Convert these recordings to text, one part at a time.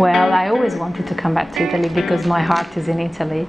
Well, I always wanted to come back to Italy because my heart is in Italy,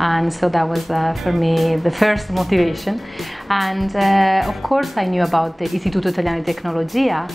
and so that was uh, for me the first motivation. And uh, of course, I knew about the Istituto Italiano di Tecnologia,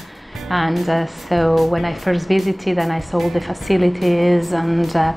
and uh, so when I first visited and I saw the facilities and uh,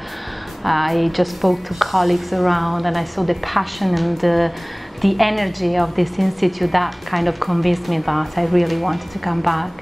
I just spoke to colleagues around and I saw the passion and the, the energy of this institute that kind of convinced me that I really wanted to come back.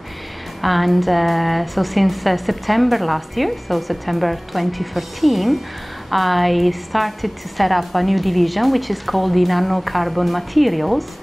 And uh, so since uh, September last year, so September 2013, I started to set up a new division which is called the Nanocarbon Materials.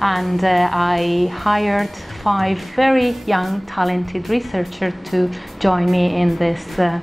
And uh, I hired five very young talented researchers to join me in this uh,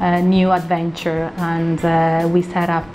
uh, new adventure. And uh, we set up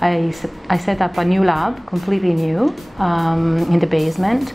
I, I set up a new lab completely new um, in the basement.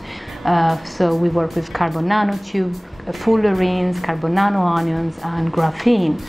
So we work with carbon nanotube fullerenes carbon nano-onions and graphene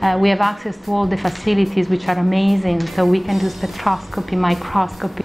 uh, we have access to all the facilities which are amazing so we can do spectroscopy microscopy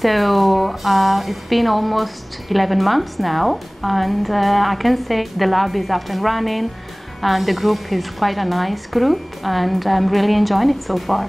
so uh, it's been almost 11 months now and uh, I can say the lab is up and running and the group is quite a nice group and I'm really enjoying it so far.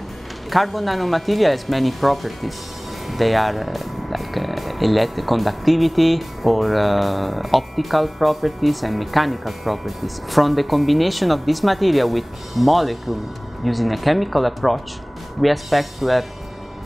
Carbon nanomaterial has many properties. They are uh, like uh, electric conductivity or uh, optical properties and mechanical properties. From the combination of this material with molecule using a chemical approach, we expect to have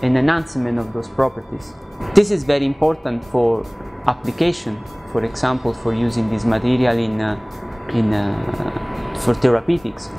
an enhancement of those properties. This is very important for application, for example, for using this material in, uh, in, uh, for therapeutics,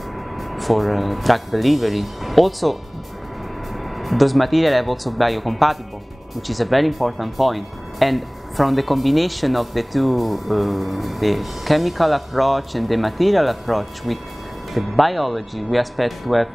for uh, drug delivery. Also, those materials have also biocompatible, which is a very important point. And from the combination of the two, uh, the chemical approach and the material approach with the biology, we expect to have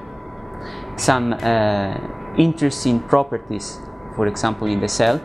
some uh, interesting properties, for example, in the cell.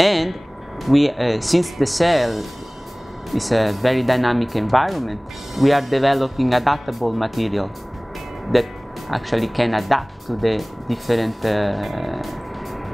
And we, uh, since the cell is a very dynamic environment, we are developing adaptable material that actually can adapt to the different uh,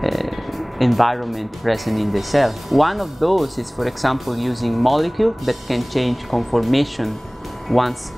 uh, environment present in the cell. One of those is, for example, using molecule that can change conformation once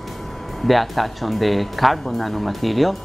they attach on the carbon nanomaterial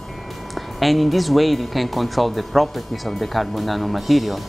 and in this way you can control the properties of the carbon nanomaterial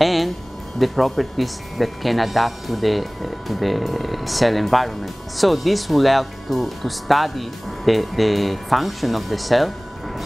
and the properties that can adapt to the, uh, to the cell environment. So this will help to, to study the, the function of the cell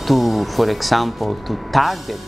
to, for example, to target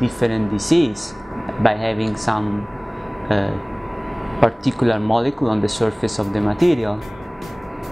different disease by having some uh, particular molecule on the surface of the material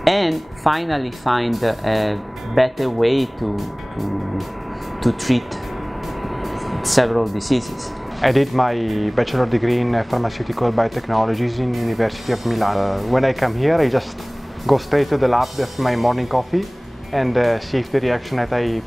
and finally find a better way to, to, to treat several diseases. I did my bachelor degree in pharmaceutical biotechnologies in University of Milan. Uh, when I come here I just go straight to the lab after my morning coffee and uh, see if the reaction that I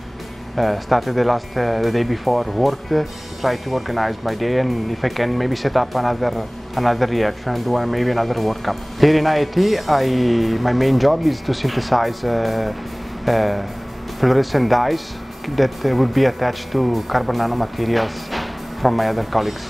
uh, started the last uh, the day before worked. Try to organize my day and if I can maybe set up another another reaction and do maybe another workup. Here in IIT, I, my main job is to synthesize uh, uh, fluorescent dyes that uh, will be attached to carbon nanomaterials from my other colleagues.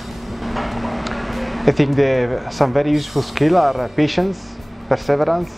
I think the, some very useful skills are patience, perseverance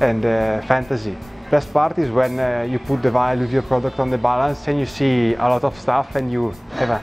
and fantasy. Best part is when uh, you put the value of your product on the balance and you see a lot of stuff and you have a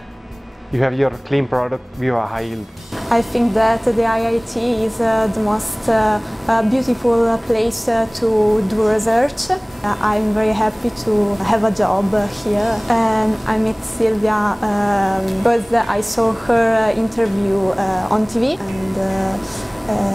you have your clean product with a high yield. I think that the IIT is uh, the most uh, uh, beautiful place uh, to do research. Uh, I'm very happy to have a job here. And I met Silvia um, because I saw her interview uh, on TV and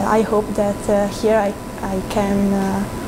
I hope that here I, I can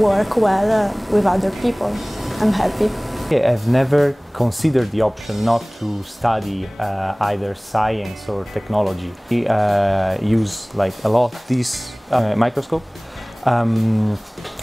work well with other people. I'm happy. I've never considered the option not to study uh, either science or technology. We uh, use like a lot this uh, microscope, um,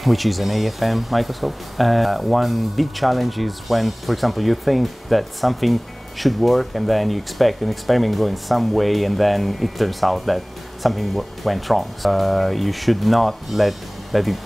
which is an AFM microscope. Uh, one big challenge is when, for example, you think that something should work and then you expect an experiment going some way and then it turns out that something went wrong. Uh, you should not let, let it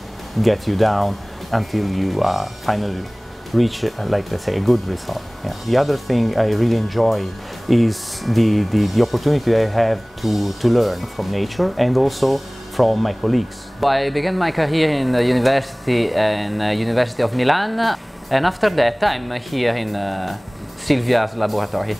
get you down until you uh, finally reach uh, like let's say a good result. Yeah. The other thing I really enjoy is the, the, the opportunity I have to, to learn from nature and also from my colleagues. I began my career in the university and uh, University of Milan and after that I'm here in uh, Silvia's laboratory.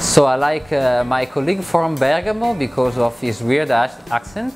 So I like uh, my colleague from Bergamo because of his weird accent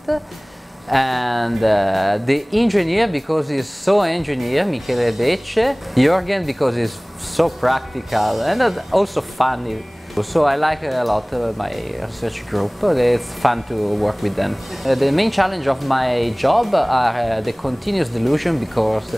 and uh, the engineer because he's so engineer, Michele Becce, Jürgen because he's so practical and also funny. So I like a lot my research group, it's fun to work with them. Uh, the main challenge of my job are uh, the continuous delusion because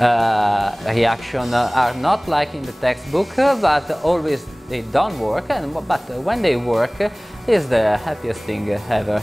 uh, reactions are not like in the textbook but always they don't work and, but when they work is the happiest thing ever.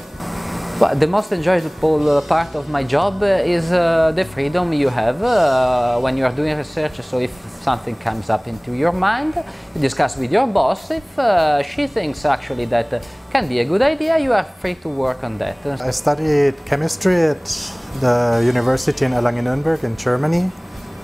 Well, the most enjoyable uh, part of my job uh, is uh, the freedom you have uh, when you are doing research. So if something comes up into your mind, you discuss with your boss. If uh, she thinks actually that uh, can be a good idea, you are free to work on that. I studied chemistry at the university in Erlangen-Nuremberg in Germany.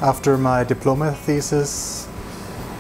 After my diploma thesis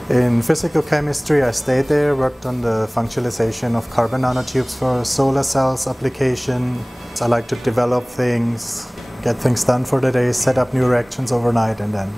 in physical chemistry, I stayed there, worked on the functionalization of carbon nanotubes for solar cells application. I like to develop things, get things done for the day, set up new reactions overnight and then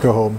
go home.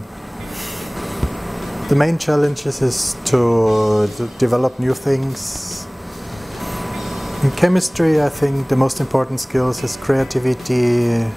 The main challenge is to develop new things. In chemistry, I think the most important skills is creativity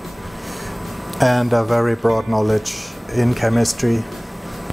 and a very broad knowledge in chemistry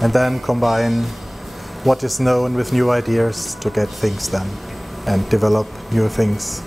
and then combine what is known with new ideas to get things done and develop new things.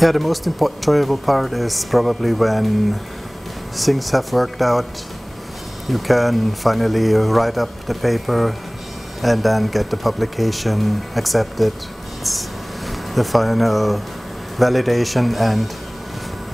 Yeah, the most enjoyable part is probably when things have worked out. You can finally write up the paper and then get the publication accepted. It's the final validation and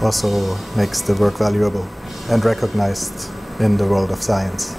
also makes the work valuable and recognized in the world of science.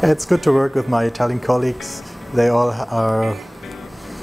It's good to work with my Italian colleagues. They all are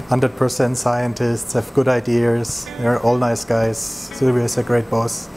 100% scientists, have good ideas, they're all nice guys. Silvia is a great boss.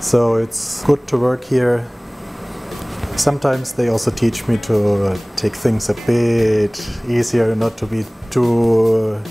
So it's good to work here. Sometimes they also teach me to take things a bit easier, not to be too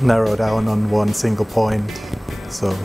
narrowed down on one single point. So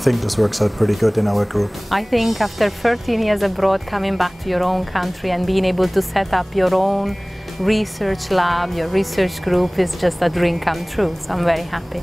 think this works out pretty good in our group. I think after 13 years abroad, coming back to your own country and being able to set up your own research lab, your research group is just a dream come true. So I'm very happy.